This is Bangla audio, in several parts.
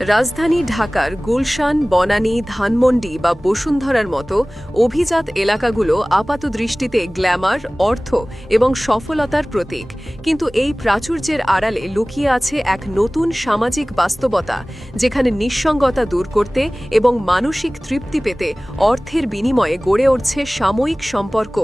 রাজধানী ঢাকার গুলশান, বনানী, ধানমন্ডি বা বসুন্ধরার মতো অভিজাত এলাকাগুলো আপাত দৃষ্টিতে গ্ল্যামার, অর্থ এবং সফলতার প্রতীক। কিন্তু এই প্রাচুর্যের আড়ালে লুকিয়ে আছে এক নতুন সামাজিক বাস্তবতা, যেখানে নিঃসঙ্গতা দূর করতে এবং মানসিক তৃপ্তি পেতে অর্থের বিনিময়ে গড়ে উঠছে সাময়িক সম্পর্ক।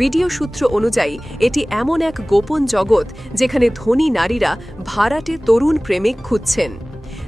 ভিডিও সূত্র অনুযায়ী, এটি এমন এক গোপন জগৎ যেখানে ধনী নারীরা ভাড়াটে তরুণ প্রেমিক খুঁজছেন।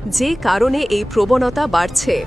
যে কারণে এই প্রবণতা বাড়ছে।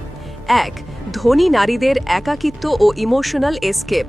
এক, ধনী নারীদের একাকিত্ব ও ইমোশনাল এসকেপ।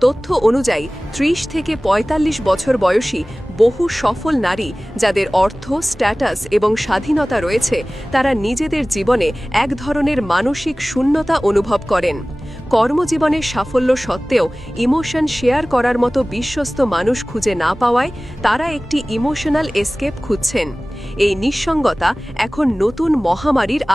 তথ্য অনুযায়ী, ত্রিশ থেকে ৪৫ বছর বয়সী বহু সফল নারী যাদের অর্থ, স্ট্যাটাস এবং স্বাধীনতা রয়েছে, তারা নিজেদের জীবনে এক ধরনের মানসিক শূন্যতা অনুভব করেন। কর্মজীবনের সাফল্য সত্ত্বেও ইমোশন শেয়ার করার মতো বিশ্বস্ত মানুষ খুঁজে না পাওয়ায় তারা একটি ইমোশনাল এসকেপ খুঁজছেন। এই নিঃসঙ্গতা এখন নতুন মহামারীর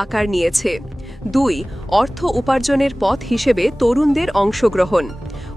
আকার নিয়েছে। দুই, অর্থ উপার্জনের পথ হিসেবে তরুণদের অংশগ্রহণ।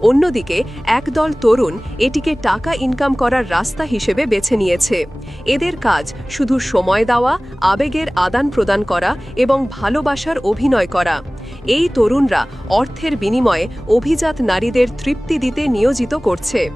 অন্যদিকে একদল তরুণ এটিকে টাকা ইনকাম করার রাস্তা হিসেবে বেছে নিয়েছে। এদের কাজ শুধু সময় দেওয়া, আবেগের আদান প্রদান করা এবং ভালোবাসার অভিনয় করা। এই তরুণরা অর্থের বিনিময়ে অভিজাত নারীদের তৃপ্তি দিতে নিয়োজিত করছে।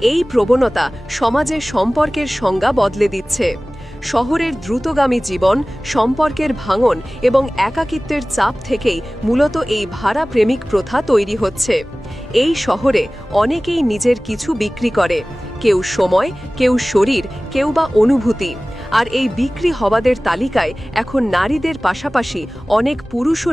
এই প্রবণতা সমাজে সম্পর্কের সংজ্ঞা বদলে দিচ্ছে। শহরের দ্রুতগামী জীবন, সম্পর্কের ভাঙন এবং একাকিত্বের চাপ থেকেই মূলত এই ভাড়া প্রেমিক প্রথা তৈরি হচ্ছে। এই শহরে অনেকেই নিজের কিছু বিক্রি করে। কেউ সময়, কেউ শরীর, কেউ বা অনুভূতি। আর এই বিক্রি হওয়াদের তালিকায় এখন নারীদের পাশাপাশি অনেক পুরুষও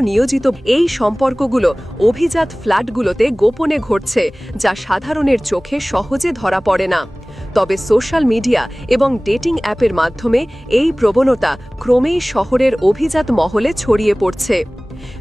নিয়োজিত। এই সম্পর্কগুলো অভিজাত ফ্ল্যাটগুলোতে গোপনে ঘটছে, যা সাধারণের চোখে সহজে ধরা পড়ে না। তবে সোশ্যাল মিডিয়া এবং ডেটিং অ্যাপের মাধ্যমে এই প্রবণতা ক্রমেই শহরের অভিজাত মহলে ছড়িয়ে পড়ছে।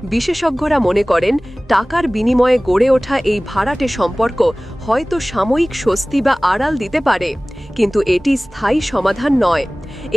বিশেষজ্ঞরা মনে করেন, টাকার বিনিময়ে গড়ে ওঠা এই ভাড়াটে সম্পর্ক হয়তো সাময়িক স্বস্তি বা আড়াল দিতে পারে। কিন্তু এটি স্থায়ী সমাধান নয়।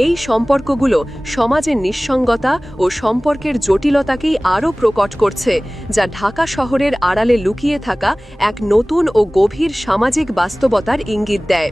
এই সম্পর্কগুলো সমাজের নিঃসঙ্গতা ও সম্পর্কের জটিলতাকেই আরও প্রকট করছে, যা ঢাকা শহরের আড়ালে লুকিয়ে থাকা এক নতুন ও গভীর সামাজিক বাস্তবতার ইঙ্গিত দেয়।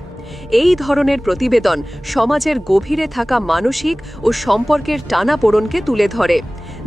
এই ধরনের প্রতিবেদন সমাজের গভীরে থাকা মানসিক ও সম্পর্কের টানাপোড়নকে তুলে ধরে,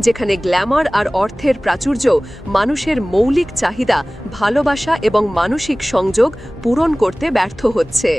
যেখানে গ্ল্যামার আর অর্থের প্রাচুর্য, মানুষের মৌলিক চাহিদা, ভালোবাসা এবং মানসিক সংযোগ পূরণ করতে ব্যর্থ হচ্ছে।